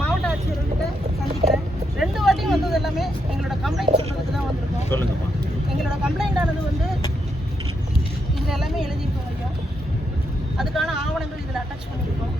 மாவட்ட ஆட்சியர்கிட்ட சந்திக்கிறேன். ரெண்டு வாட்டியும் வந்தது எல்லாமே எங்களோட கம்ப்ளைண்ட் சொல்றதுக்கு தான் வந்திருக்கோம். சொல்லுங்கம்மா. எங்களோட கம்ப்ளைண்ட் ஆனது வந்து இதில் எல்லாமே எழுதியிருக்கோம் ஐயா. அதுக்கான ஆவணங்கள் இதில் அட்டாச் பண்ணியிருக்கோம்.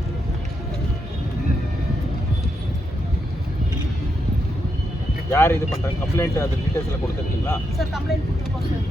யார் இது பண்ணுறாங்க கம்ப்ளைண்ட் அது டீட்டெயில்ஸில் கொடுத்துருக்கீங்களா? சார் கம்ப்ளைண்ட் கொடுத்துருக்கோம் சார்.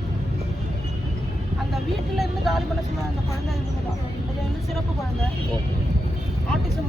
அந்த வீட்டில் இருந்து காலி பண்ண சொன்ன அந்த குழந்தை இருந்தது சிறப்பு குழந்தை.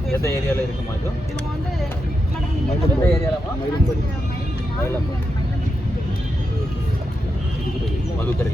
எந்த ஏரியாவில் இருக்குமா இது? மேடம் நீங்க எந்த மதுக்கரை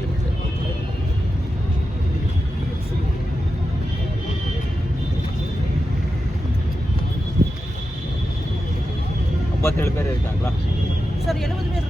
ஐம்பத்தேழு பேர் இருக்காங்களா? சார் எழுபது பேர்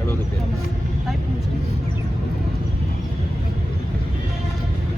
எழுபது பேர்.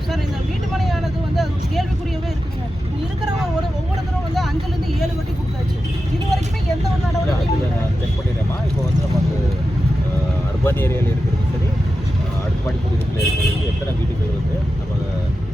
சார் இந்த வீட்டு மனையானது வந்து அது ஒரு கேள்விக்குரியவே இருக்குதுங்க. இங்க இருக்கிறவங்க ஒரு ஒவ்வொருத்தரும் வந்து அஞ்சுலேருந்து ஏழு வட்டி கொடுத்தாச்சு. இது வரைக்குமே எந்த ஒரு நடவடிக்கையும் செக் பண்ணிடுறேம்மா இப்போ வந்து நமக்கு அர்பன் ஏரியாவில் இருக்கிறது சரி அடுக்குமாடி பகுதிகளில் இருக்கிறது எத்தனை வீடுகள் வந்து நம்ம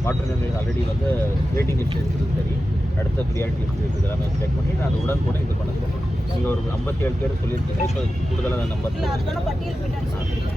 மாற்றுத்திறனாளிகள் ஆல்ரெடி வந்து வெயிட்டிங் லிஸ்ட் இருக்கிறது சரி. அடுத்த ப்ரியாரிட்டி லிஸ்ட் இருக்குது எல்லாமே செக் பண்ணி நான் உடன் கூட இது பண்ண சொல்கிறேன் நீங்கள் ஒரு ஐம்பத்தேழு பேர் சொல்லியிருக்கீங்க. இப்போ கூடுதலாக நம்பர்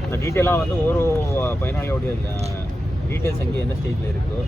இந்த டீட்டெயிலாக வந்து ஒரு பயனாளியோடைய டீட்டெயில்ஸ் எங்கே என்ன ஸ்டேஜில் இருக்கோ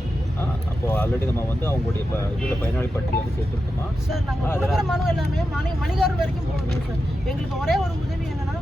அப்போது ஆல்ரெடி நம்ம வந்து அவங்களுடைய ப இதில் பயனாளி பட்டியல் வந்து சேர்த்துருக்கோமா? சார் நாங்கள் கொடுக்குற மனு எல்லாமே மணி மணிகார் வரைக்கும் போகுது சார் எங்களுக்கு ஒரே ஒரு உதவி என்னன்னா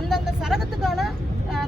அந்தந்த சரகத்துக்கான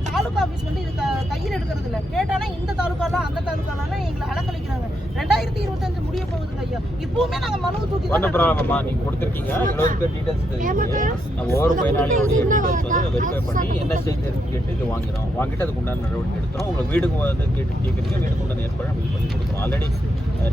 தாலுகா ஆஃபீஸ் வந்து இது கையில் எடுக்கிறது இல்லை. கேட்டானா இந்த தாலுக்காலாம் அந்த தாலுக்காலாம் எங்களை அலக்கழிக்கிறாங்க ரெண்டாயிரத்தி இருபத்தஞ்சு முடிய போகுதுங்க ஐயா. இப்பவுமே நாங்கள் மனு தூக்கி ஒன்றும் ப்ராப்ளம்மா நீங்கள் கொடுத்துருக்கீங்க. எழுபது பேர் டீட்டெயில்ஸ் ஒவ்வொரு பயனாளியோடைய டீட்டெயில்ஸ் வந்து வெரிஃபை பண்ணி என்ன ஸ்டேஜ் கேட்டு இது வாங்கிறோம் வாங்கிட்டு அதுக்கு உண்டான நடவடிக்கை எடுத்துறோம் உங்கள் வீடுக்கு வந்து கேட்டு கேட்குறீங்க வீடுக்கு உண்டான ஏற்பாடு நம்ம பண்ணி கொடுக்குறோம். ஆல்ரெடி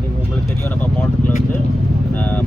நீங்கள் உங்களுக்கு தெரியும் நம்ம மாவட்டத்தில் வந்து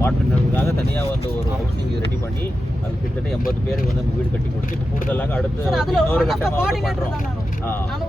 மாற்றுத்திறனாளிகளுக்காக தனியாக வந்து ஒரு ஹவுசிங் ரெடி பண்ணி அது கிட்டத்தட்ட எண்பது பேருக்கு வந்து நம்ம வீடு கட்டி கொடுத்து கூடுதலாக அடுத்து இன்னொரு கட்டமாக வந்து பண்ணுறோம்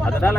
அதனால.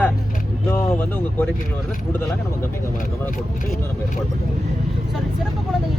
இன்னும் வந்து உங்கள் கோரிக்கைகள் வருது. கூடுதலாக நம்ம கம்மி கவனம் கொடுத்துட்டு இன்னும் நம்ம ஏற்பாடு இருக்கிறவங்களுக்கு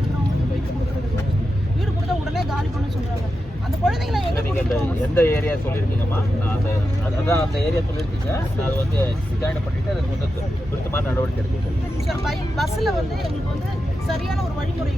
வீடு கொடுத்தா உடனே காலி நீங்கள் இந்த எந்த ஏரியா சொல்லியிருக்கீங்கம்மா? நான் அந்த அது- அதான் அந்த ஏரியா சொல்லியிருக்கீங்க. நான் அது வந்து சித்தாயனம் பண்ணிட்டு அதுக்கு வந்து விருத்தமான நடவடிக்கை சார் பை பஸ்ஸில் வந்து எங்களுக்கு வந்து சரியான ஒரு வழிமுறை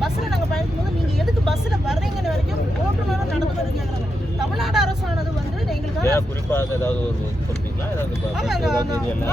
பஸ்ஸில் நாங்கள் பயணிக்கும் போது நீங்கள் எதுக்கு பஸ்ஸில் வர்றீங்கன்னு வரைக்கும் ஓட்டுநரும் நடந்து வருது கேட்குறாங்க தமிழ்நாடு அரசானது வந்து எங்களுக்காக ஏதாவது குறிப்பாக ஏதாவது ஒரு சொல்றீங்களா? ஏதாவது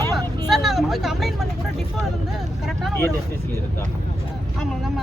ஆமாம் சார் நாங்கள் போய் கம்ப்ளைண்ட் பண்ணி கூட டிப்போ இருந்து கரெக்டான இருக்கா? ஆமாம் நம்ம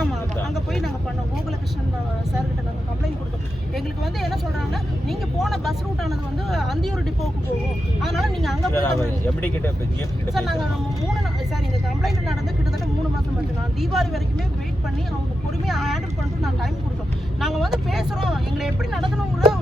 ஆமாம் அங்கே போய் நாங்கள் பண்ணோம். கோகுலகிருஷ்ணன் சார் கிட்ட நாங்கள் கம்ப்ளைண்ட் கொடுத்தோம். எங்களுக்கு வந்து என்ன சொல்கிறாங்கன்னா நீங்கள் போன பஸ் ரூட் ஆனது வந்து அந்தியூர் டிப்போவுக்கு போகும். அதனால நீங்கள் அங்கே போய் எப்படி கிட்ட சார் நாங்கள் மூணு சார் இந்த கம்ப்ளைண்ட் நடந்து கிட்டத்தட்ட மூணு மாதம் ஆச்சு. நான் தீபாவளி வரைக்குமே வெயிட் பண்ணி அவங்க பொறுமையாக ஹேண்டில் பண்ணிட்டு நான் டைம் கொடுத்தோம். நாங்கள் வந்து பேசுகிறோம் எங்களை எப்படி நடத்தணுங்கிற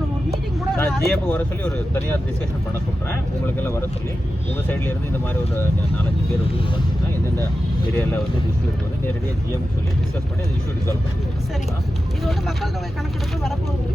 நான் ஜிஎம் வர சொல்லி ஒரு தனியார் டிஸ்கஷன் பண்ண சொல்கிறேன் உங்களுக்கு எல்லாம் வர சொல்லி உங்கள் சைடுல இருந்து இந்த மாதிரி ஒரு நாலஞ்சு பேர் வந்து வந்தீங்கன்னா எந்தெந்த ஏரியாவில் வந்து டிஸ்பிள் இருக்கு வந்து நேரடியாக ஜிஎம் சொல்லி டிஸ்கஸ் பண்ணி அந்த இஷ்யூ ரிசால்வ் பண்ணுவோம் சரிங்க. இது வந்து மக்கள் தொகை கணக்கெடுப்பு வரப்போகுது.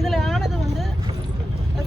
இதில் ஆனது வந்து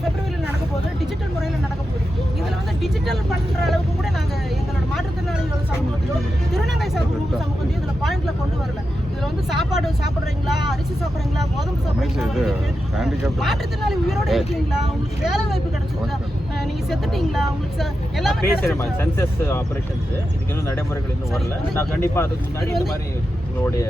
பிப்ரவரியில் நடக்க போகுது. டிஜிட்டல் முறையில் நடக்க போகுது. இதில் வந்து டிஜிட்டல் பண்ணுற அளவுக்கு கூட நாங்கள் எங்களோட மாற்றுத்திறனாளிகளோட சமூகத்தையோ திருநங்கை சமூக சமூகத்தையும் இதில் பாயிண்ட்ல கொண்டு வரல இதில் வந்து சாப்பாடு சாப்பிட்றீங்களா? அரிசி சாப்பிட்றீங்களா? கோதுமை சாப்பிட்றீங்களா? மாற்றுத்திறனாளி உயிரோட இருக்கீங்களா? உங்களுக்கு வேலை வாய்ப்பு கிடைச்சிருக்கா? அஹ் நீங்க செத்துட்டீங்களா? உங்களுக்கு எல்லாமே பேசுகிறேம்மா சென்சஸ் ஆப்ரேஷன்ஸ் இதுக்கு இன்னும் நடைமுறைகள் இன்னும் வரல. நான் கண்டிப்பாக அதுக்கு முன்னாடி இந்த மாதிரி உங்களுடைய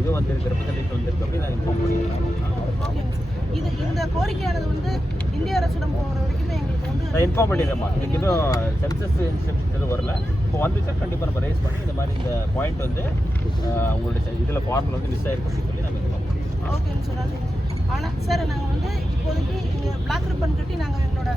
இது வந்திருக்கு ரெப்ரசன்டேட்டிவ் வந்திருக்கு அப்படின்னு நான் இன்ஃபார்ம் பண்ணிக்கிறேன். கோரிக்கையானது வந்து இந்திய அரசிடம் போகிற வரைக்குமே எங்களுக்கு வந்து நான் இன்ஃபார்ம் பண்ணிடுறேம்மா. இதுக்கு இன்னும் சென்சஸ் இன்ஸ்டியூட் இது வரல. இப்போ வந்துச்சா? கண்டிப்பாக நம்ம ரேஸ் பண்ணி இந்த மாதிரி இந்த பாயிண்ட் வந்து உங்களுடைய இதில் ஃபார்மில் வந்து மிஸ் அப்படின்னு சொல்லி நம்ம இன்ஃபார்ம் பண்ணுறோம் ஓகேன்னு சொன்னாங்க ஆனால் சார் நாங்கள் வந்து இப்போதைக்கு இங்கே பிளாக் ரிப்பன் கட்டி நாங்கள் எங்களோட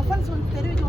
அஃபென்ஸ் வந்து தெரிவிக்க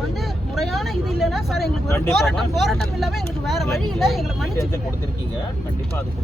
இதுக்கு வந்து முறையான இது இல்லைன்னா சார் எங்களுக்கு. போராட்டம் போராட்டம் இல்லாமல் எங்களுக்கு வேற வழி இல்லை. எங்களை மன்னிச்சு கொடுத்துருக்கீங்க. கண்டிப்பாக அதுக்கு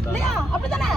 அப்படிதானே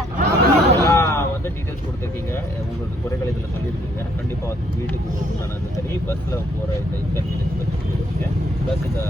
வந்து டீட்டெயில்ஸ் கொடுத்துருக்கீங்க. உங்களுக்கு குறைகள் இதில் சொல்லியிருக்கீங்க. கண்டிப்பாக வந்து வீட்டுக்கு உண்டானது சரி பஸ்ஸில் போகிற இந்த இன்கன்வீனியன்ஸ் பற்றி சொல்லியிருக்கீங்க. ப்ளஸ் இந்த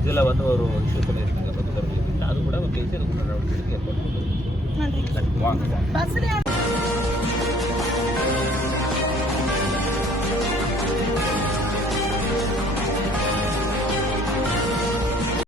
இதில் வந்து ஒரு இஷ்யூ சொல்லியிருக்கீங்க. பஸ் சொல்லியிருக்கீங்க. அது கூட பேசி அதுக்கு உண்டான நடவடிக்கை ஏற்பாடு பண்ணுவோம் நன்றி வாங்க